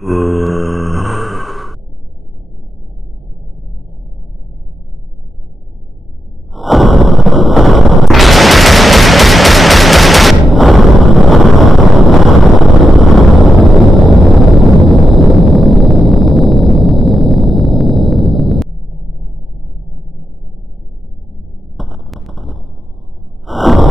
呃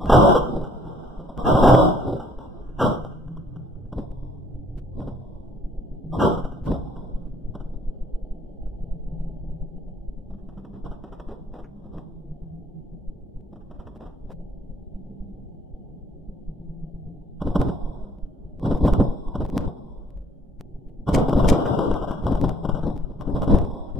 Oh.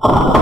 Oh.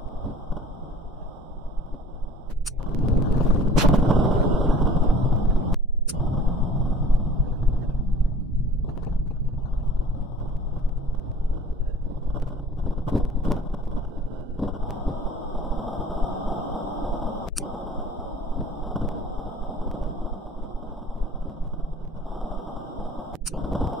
You